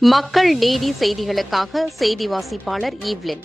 மக்கள் நீதி செய்திகளுக்காக செய்தி வாசிப்பாளர் ஈவ்லின்.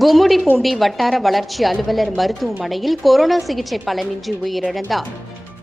கும்முடிப்பூண்டி வட்டார வளர்ச்சி அலுவலர் மருத்துவமனையில் கொரோனா சிகிச்சை பலனின்றி உயிரிழந்தார்.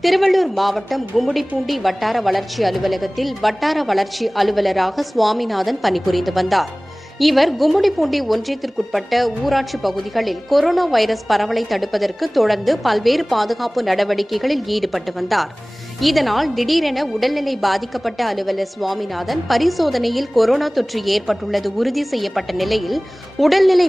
திருவள்ளூர் மாவட்டம் கும்முடிப்பூண்டி வட்டார வளர்ச்சி அலுவலகத்தில் வட்டார வளர்ச்சி அலுவலராக சுவாமிநாதன் பணிபுரிந்து வந்தார். இவர் கும்முடிப்பூண்டி ஒன்றியத்திற்குட்பட்ட ஊராட்சி பகுதிகளில் கொரோனா வைரஸ் பரவலை தடுப்பதற்கு தொடர்ந்து பல்வேறு பாதுகாப்பு நடவடிக்கைகளில் ஈடுபட்டு வந்தார். இதனால் திடீரென உடல்நிலை பாதிக்கப்பட்ட அலுவலர் சுவாமிநாதன் பரிசோதனையில் கொரோனா தொற்று ஏற்பட்டுள்ளது உறுதி செய்யப்பட்ட நிலையில் உடல்நிலை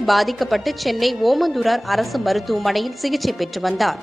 பாதிக்கப்பட்டு சென்னை ஓமந்தூரார் அரசு மருத்துவமனையில் சிகிச்சை பெற்று வந்தார்.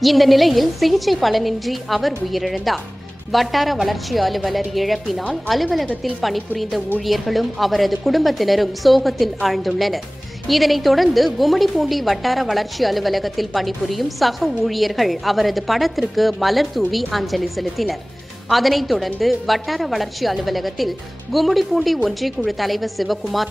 இந்த நிலையில் சிகிச்சை பலனின்றி அவர் உயிரிழந்தார். வட்டார வளர்ச்சி அலுவலர் இழப்பினால் அலுவலகத்தில் பணிபுரிந்த ஊழியர்களும் அவரது குடும்பத்தினரும் சோகத்தில் ஆழ்ந்துள்ளனர். இதனைத் தொடர்ந்து கும்மிடிப்பூண்டி வட்டார வளர்ச்சி அலுவலகத்தில் பணிபுரியும் சக ஊழியர்கள் அவரது படத்திற்கு மலர் தூவி அஞ்சலி செலுத்தினர். அதனைத் தொடர்ந்து வட்டார வளர்ச்சி அலுவலகத்தில் கும்மிடிப்பூண்டி ஒன்றியக்குழு தலைவர் சிவகுமார்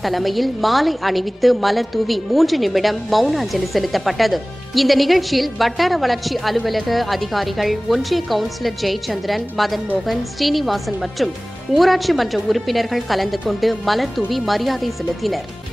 தலைமையில் மாலை அணிவித்து மலர் தூவி மூன்று நிமிடம் மௌன அஞ்சலி செலுத்தப்பட்டது. இந்த நிகழ்ச்சியில் வட்டார வளர்ச்சி அலுவலக அதிகாரிகள் ஒன்றிய கவுன்சிலர் ஜெயச்சந்திரன் மதன் மோகன் ஸ்ரீனிவாசன் மற்றும் ஊராட்சி மன்ற உறுப்பினர்கள் கலந்து கொண்டு மலர் தூவி மரியாதை செலுத்தினர்.